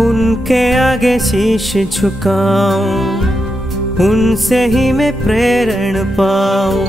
उनके आगे शीश झुकाऊं, उनसे ही मैं प्रेरण पाऊँ।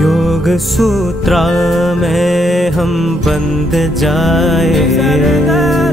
योग सूत्रा में हम बंद जाए,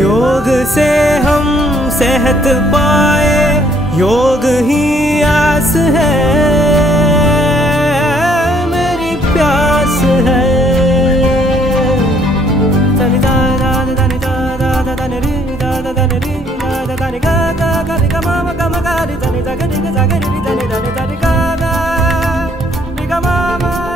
योग से हम सेहत पाए, योग ही आ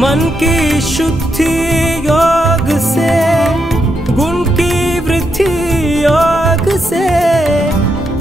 मन की शुद्धि योग से गुण की वृद्धि योग से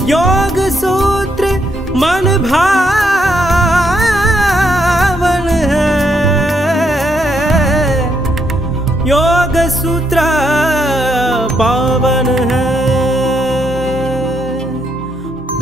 योग सूत्र मन भावन सूत्र पावन है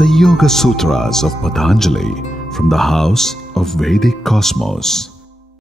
The Yoga Sutras of Patanjali from the House of Vedic Cosmos.